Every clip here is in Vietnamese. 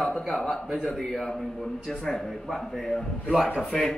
Chào tất cả các bạn, bây giờ thì à, mình muốn chia sẻ với các bạn về à, cái loại cà phê.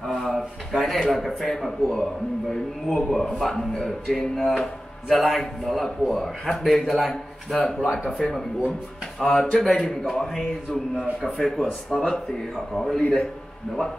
À, Cái này là cà phê mà của mình với mua của bạn mình ở trên uh, Gia Lai. Đó là của HD Gia Lai. Đây là loại cà phê mà mình uống. À, Trước đây thì mình có hay dùng uh, cà phê của Starbucks thì họ có cái ly đây. Đúng không ạ?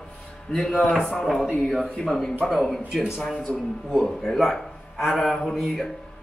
Nhưng uh, sau đó thì uh, khi mà mình bắt đầu mình chuyển sang dùng của cái loại Arahoni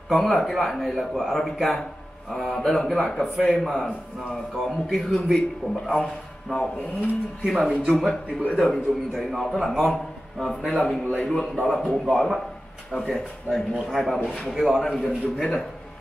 Có là cái loại này là của Arabica à, đây là một cái loại cà phê mà à, có một cái hương vị của mật ong. Nó cũng khi mà mình dùng ấy thì bữa giờ mình dùng mình thấy nó rất là ngon. À, nên là mình lấy luôn đó là bốn gói các bạn. Ok đây một hai ba bốn. Một cái gói này mình cần dùng hết này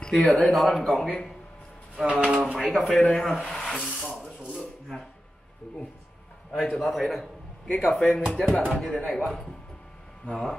thì ở đây đó là mình có một cái uh, máy cà phê đây ha. Mình bỏ cái số lượng hạt cuối cùng. Đây chúng ta thấy này. Cái cà phê nguyên chất là nó như thế này các bạn đó.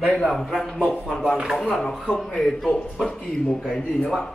Đây là một răng mộc hoàn toàn có là nó không hề trộn bất kỳ một cái gì nữa các bạn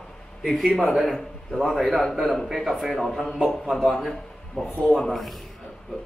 thì khi mà đây này chúng ta thấy là đây là một cái cà phê nó đang mộc hoàn toàn nhé mộc khô hoàn toàn.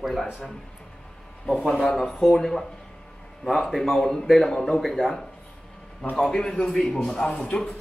Quay lại xem. Mộc hoàn toàn là khô nhé các bạn đó thì màu đây là màu nâu cánh gián, nó có cái hương vị của mật ong một chút.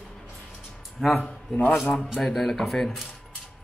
Ha thì nó là ngon. Đây đây là cà phê này.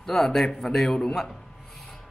Rất là đẹp và đều đúng không ạ?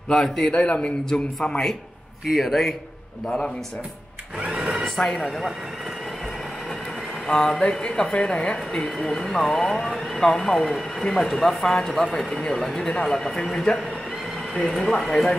Rồi thì đây là mình dùng pha máy. Thì ở đây. Đó là mình sẽ xay này các bạn à, đây cái cà phê này ấy thì uống nó có màu khi mà chúng ta pha chúng ta phải tìm hiểu là như thế nào là cà phê nguyên chất. Thì như các bạn thấy đây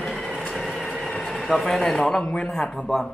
cà phê này nó là nguyên hạt hoàn toàn.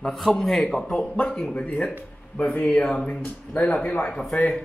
Nó không hề có trộn bất kỳ một cái gì hết. Bởi vì uh, mình đây là cái loại cà phê.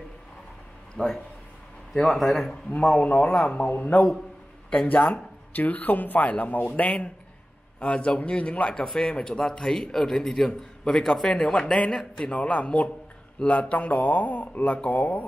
Đây thì các bạn thấy này màu nó là màu nâu cánh rán chứ không phải là màu đen. À, giống như những loại cà phê mà chúng ta thấy ở trên thị trường. Bởi vì cà phê nếu mà đen ấy, thì nó là một là trong đó là có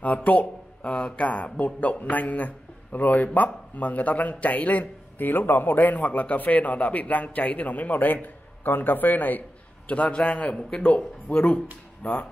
à, trộn à, cả bột đậu nành này rồi bắp mà người ta rang cháy lên thì lúc đó màu đen hoặc là cà phê nó đã bị rang cháy thì nó mới màu đen. Còn cà phê này chúng ta rang ở một cái độ vừa đủ đó.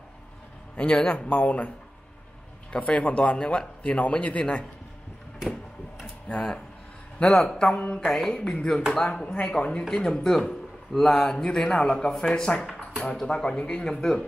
Anh nhớ nhá màu này cà phê hoàn toàn nhé các bạn thì nó mới như thế này. À. nên là trong cái bình thường chúng ta cũng hay có những cái nhầm tưởng là như thế nào là cà phê sạch à, chúng ta có những cái nhầm tưởng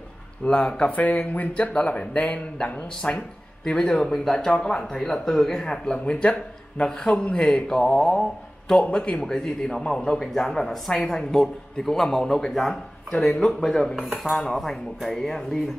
là cà phê nguyên chất đó là phải đen đắng sánh. Thì bây giờ mình đã cho các bạn thấy là từ cái hạt là nguyên chất nó không hề có trộn bất kỳ một cái gì thì nó màu nâu cánh rán và nó xay thành bột thì cũng là màu nâu cánh rán cho đến lúc bây giờ mình pha nó thành một cái ly này.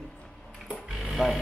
Đây.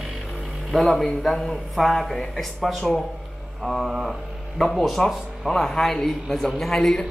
Đây là mình đang pha cái espresso uh, double shot đó là hai ly nó giống như hai ly đấy.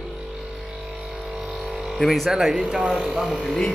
Thì mình sẽ lấy đi cho chúng ta một cái ly.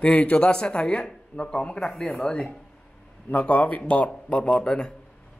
Thì chúng ta sẽ thấy ấy, nó có một cái đặc điểm đó là gì? Nó có vị bọt bọt bọt đây này.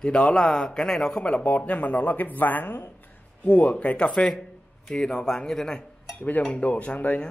Thì đó là cái này nó không phải là bọt nhưng mà nó là cái váng của cái cà phê. Thì nó váng như thế này. Thì bây giờ mình đổ sang đây nhé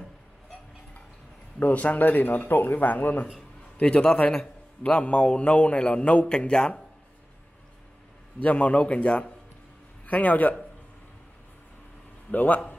đổ sang đây thì nó trộn cái váng luôn rồi. Thì chúng ta thấy này đó là màu nâu này là nâu cánh rán giờ màu nâu cánh rán khác nhau chưa? Đúng không ạ?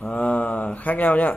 À, khác nhau nhá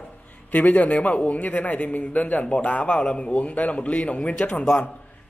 thì bây giờ nếu mà uống như thế này thì mình đơn giản bỏ đá vào là mình uống. Đây là một ly nó nguyên chất hoàn toàn.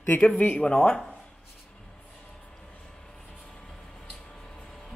Thì cái vị của nó ấy,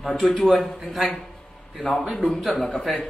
nó chua chua thanh thanh. Thì nó mới đúng chuẩn là cà phê.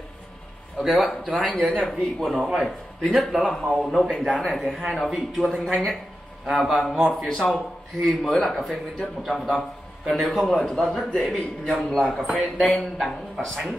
Ok các bạn chúng ta hãy nhớ nha vị của nó này. Thứ nhất đó là màu nâu cánh giá này thứ hai nó vị chua thanh thanh ấy. À, và ngọt phía sau thì mới là cà phê nguyên chất 100% còn nếu không là chúng ta rất dễ bị nhầm là cà phê đen đắng và sánh.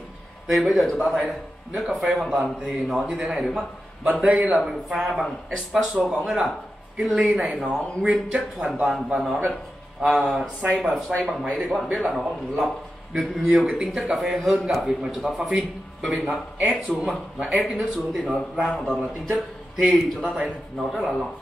Thì bây giờ chúng ta thấy đây nước cà phê hoàn toàn thì nó như thế này đúng không ạ? Và đây là mình pha bằng espresso có nghĩa là cái ly này nó nguyên chất hoàn toàn và nó được à, xay bằng xay bằng máy thì các bạn biết là nó còn lọc được nhiều cái tinh chất cà phê hơn cả việc mà chúng ta pha phin. Bởi vì nó ép xuống mà nó ép cái nước xuống thì nó ra hoàn toàn là tinh chất. Thì chúng ta thấy này, nó rất là lọc.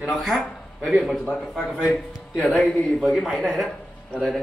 Thì nó khác với việc mà chúng ta pha cà phê. Thì ở đây thì với cái máy này đó ở đây đây.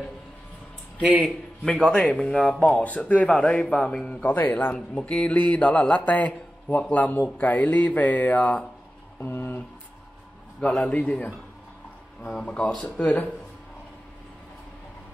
Thì mình có thể mình ờ, bỏ sữa tươi vào đây và mình có thể làm một cái ly đó là latte hoặc là một cái ly về uh, um, gọi là ly gì nhỉ? À, mà có sữa tươi đó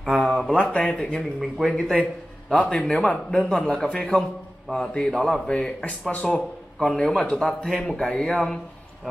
à, latte tự nhiên mình mình quên cái tên. Đó thì nếu mà đơn thuần là cà phê không à, thì đó là về espresso. Còn nếu mà chúng ta thêm một cái um,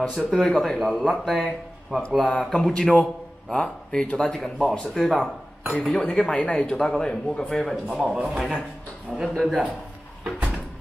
uh, sữa tươi có thể là latte hoặc là cappuccino đó thì chúng ta chỉ cần bỏ sữa tươi vào thì ví dụ những cái máy này chúng ta có thể mua cà phê và chúng ta bỏ vào cái máy này. Nó rất đơn giản.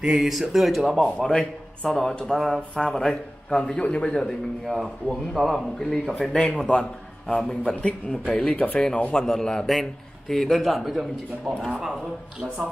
Thì sữa tươi chúng ta bỏ vào đây sau đó chúng ta pha vào đây. Còn ví dụ như bây giờ thì mình uh, uống đó là một cái ly cà phê đen hoàn toàn. Uh, mình vẫn thích một cái ly cà phê nó hoàn toàn là đen. Thì đơn giản bây giờ mình chỉ cần bỏ đá vào thôi là xong.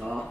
Đó.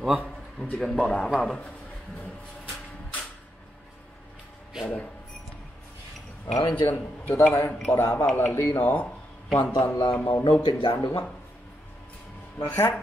Đúng không? Mình chỉ cần bỏ đá vào thôi. Đây đây đó mình chỉ cần chúng ta thấy bỏ đá vào là ly nó hoàn toàn là màu nâu cảnh dáng đúng không ạ? Nó khác.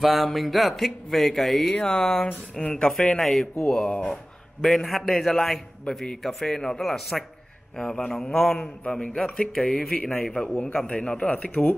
Và mình rất là thích về cái uh, cà phê này của bên HD Gia Lai bởi vì cà phê nó rất là sạch uh, và nó ngon và mình rất là thích cái vị này và uống cảm thấy nó rất là thích thú.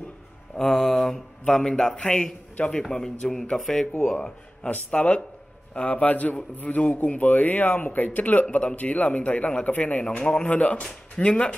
Uh, và mình đã thay cho việc mà mình dùng cà phê của uh, Starbucks. À, và dù, dù cùng với à, một cái chất lượng và thậm chí là mình thấy rằng là cà phê này nó ngon hơn nữa nhưng á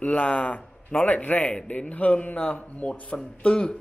là nó lại rẻ đến hơn à, 1 phần tư.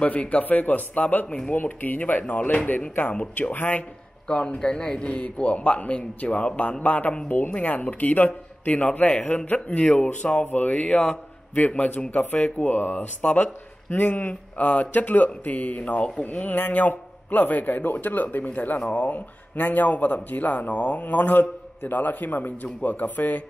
Bởi vì cà phê của Starbucks mình mua một ký như vậy nó lên đến cả một triệu hai. Còn cái này thì của bạn mình chỉ bảo bán 340 ngàn một ký thôi. Thì nó rẻ hơn rất nhiều so với uh, việc mà dùng cà phê của Starbucks. Nhưng uh, chất lượng thì nó cũng ngang nhau tức là về cái độ chất lượng thì mình thấy là nó ngang nhau và thậm chí là nó ngon hơn. Thì đó là khi mà mình dùng của cà phê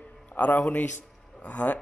Arahonis Đấy.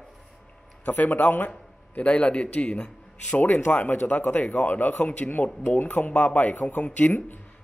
cà phê mật ong ấy. Thì đây là địa chỉ này. Số điện thoại mà chúng ta có thể gọi đó 0914037009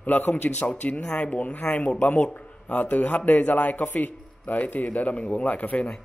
là 0969242131 à, từ HD Gia Lai Coffee. Đấy thì đây là mình uống loại cà phê này.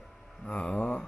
Đó.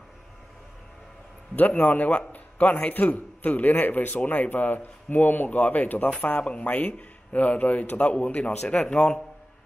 Rất ngon nha các bạn. Các bạn hãy thử thử liên hệ về số này và mua một gói về chúng ta pha bằng máy rồi, rồi chúng ta uống thì nó sẽ rất là ngon.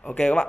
Ok các bạn.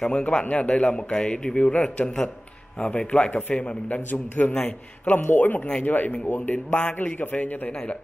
Cảm ơn các bạn nhé đây là một cái review rất là chân thật à, về cái loại cà phê mà mình đang dùng thường ngày. Tức là mỗi một ngày như vậy mình uống đến ba cái ly cà phê như thế này lại.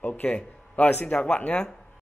Ok. Rồi xin chào các bạn nhé